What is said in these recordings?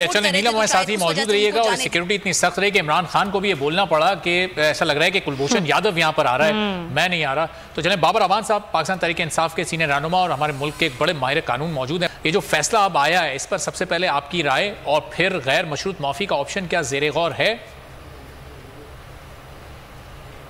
चले नीलम हमारे साथ ही मौजूद रहिएगा और सिक्योरिटी इतनी सख्त रही कि इमरान खान को भी ये बोलना पड़ा कि ऐसा लग रहा है कि कुलभूषण हम्म। यादव यहाँ पर आ रहा है। हम्म। मैं नहीं आ रहा। तो चले बाबर अवान साहब पाकिस्तान तरीके इंसाफ के सीनियर रहनुमा और हमारे मुल्क के एक बड़े माहिर कानून मौजूद है। ये जो फैसला अब आया है इस पर सबसे पहले आपकी राय और फिर गैर मशरूत माफ़ी का ऑप्शन क्या जेर गौर है?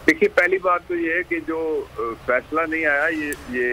देखिए पहली बात तो ये है कि जो फैसला नहीं आया ये ये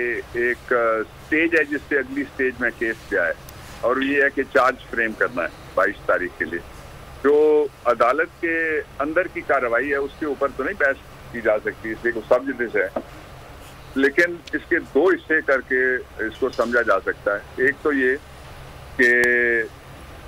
एक स्टेज है जिससे अगली स्टेज में केस पे आए और ये है कि चार्ज फ्रेम करना है बाईस तारीख के लिए। जो अदालत के अंदर की कार्रवाई है, उसके ऊपर तो नहीं बहस की जा सकती, इसलिए को सब जिस है। लेकिन इसके दो हिस्से करके इसको समझा जा सकता है। एक तो ये कि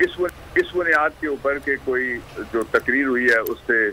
इस इस बुनियाद के ऊपर के कोई जो तकरीर हुई है, उससे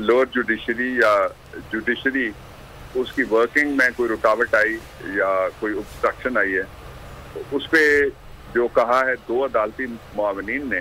लोअर जुडिशरी या जुडिशरी उसकी वर्किंग में कोई रुकावट आई या कोई ऑब्स्ट्रक्शन आई है। उस पर जो कहा है दो अदालती मुआवनीन ने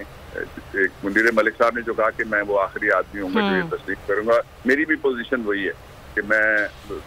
एक मुंदिर मलिक साहब ने जो कहा कि मैं वो आखिरी आदमी हूँ मैं जो ये हम्म। तस्लीम करूँगा मेरी भी पोजीशन वही है कि मैं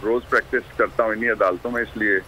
रोज प्रैक्टिस करता हूँ इन्हीं अदालतों में इसलिए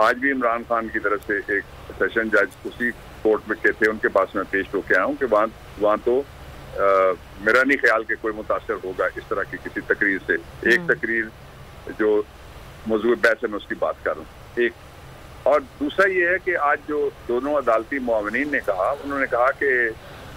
आज भी इमरान खान की तरफ़ से एक सेशन जज उसी कोर्ट में के थे उनके पास मैं पेश होके आया हूँ कि वहाँ वहाँ तो आ, मेरा नहीं ख्याल कि कोई मुतासर होगा इस तरह की किसी तकरीर से एक हम्म। तकरीर जो मौजूद बहस है मैं उसकी बात कर रहा हूँ एक और दूसरा ये है कि आज जो दोनों अदालती मुआवनीन ने कहा, उन्होंने कहा कि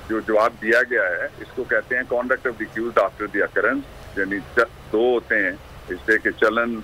जो जवाब दिया गया है, इसको कहते हैं conduct of the accused after the occurrence यानी दो होते हैं, इससे कि चलन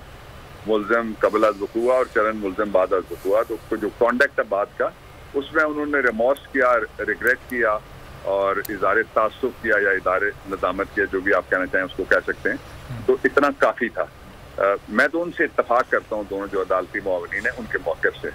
मुलजम कबला वकूआ और चलन मुलजम बाद वकूआ तो जो कॉन्डक्ट है बाद का, उसमें उन्होंने रिमोर्स किया रिग्रेट किया और इजारे तासुब किया या इदारे नदामत किया, जो भी आप कहना चाहें उसको कह सकते हैं। तो इतना काफ़ी था। मैं तो उनसे इतफाक करता हूँ दोनों जो अदालती मुआवनी है उनके मौके से।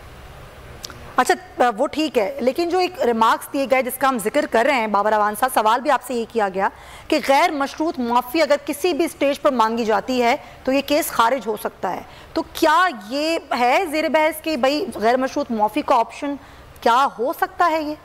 अच्छा वो ठीक है लेकिन जो एक रिमार्क्स दिए गए जिसका हम ज़िक्र कर रहे हैं बाबर अवान साहब सवाल भी आपसे ये किया गया कि गैर मशरूत मुआफ़ी अगर किसी भी स्टेज पर मांगी जाती है तो ये केस खारिज हो सकता है। तो क्या ये है जेर बहस कि भाई गैर मशरूत मुआफ़ी का ऑप्शन क्या हो सकता है ये?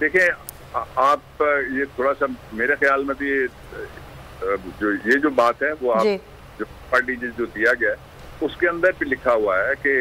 देखिए आप ये थोड़ा सा मेरे ख्याल में भी जो ये जो बात है वो आप जो पार्टी जो दिया गया उसके अंदर भी लिखा हुआ है कि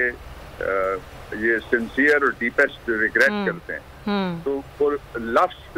ये सिंसियर और डीपेस्ट रिग्रेट हम्म। करते हैं हम्म। तो वो लफ्स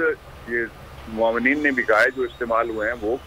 ये मोमिन ने भी कहा है जो इस्तेमाल हुए हैं वो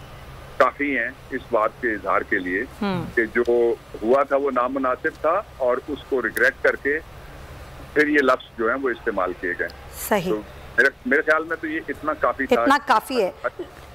काफ़ी हैं इस बात के इजहार के लिए हम्म। कि जो हुआ था वो नामनासिब था और उसको रिग्रेट करके फिर ये लफ्स जो है वो इस्तेमाल किए गए सही तो मेरे मेरे ख्याल में तो ये इतना काफ़ी इतना काफ़ी है।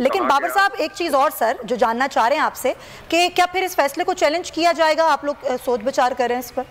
लेकिन बाबर साहब एक चीज़ और सर जो जानना चाह रहे हैं आपसे कि क्या फिर इस फैसले को चैलेंज किया जाएगा? आप लोग सोच विचार कर रहे हैं इस पर?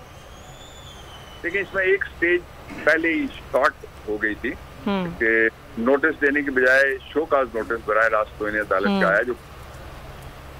देखिए इसमें एक स्टेज पहले ही शॉर्ट हो गई थी। हम्म। कि नोटिस देने के बजाय शो काज नोटिस बरए रास्त तोने अदालत का हम्म। आया जो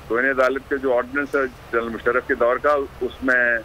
तोने अदालत के जो ऑर्डिनेंस है जनरल मुशरफ के दौर का उसमें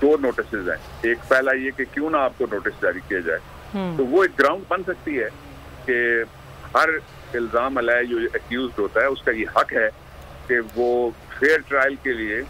दो नोटिस हैं। एक पहला ये कि क्यों ना आपको नोटिस जारी किया जाए। तो वो एक ग्राउंड बन सकती है कि हर इल्ज़ाम अलाय जो एक्यूज होता है उसका ये हक है कि वो फेयर ट्रायल के लिए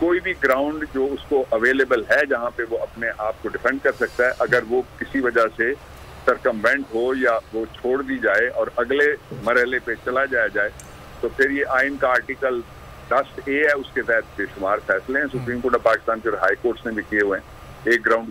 कोई भी ग्राउंड जो उसको अवेलेबल है जहाँ पे वो अपने आप को डिफेंड कर सकता है अगर वो किसी वजह से सरकमवेंट हो या वो छोड़ दी जाए और अगले मरहले पे चला जाया जाए तो फिर ये आइन का आर्टिकल दस ए है उसके तहत बेशुमार फैसले हैं। सुप्रीम कोर्ट ऑफ़ पाकिस्तान के हाई कोर्ट ने भी किए हुए हैं। एक ग्राउंड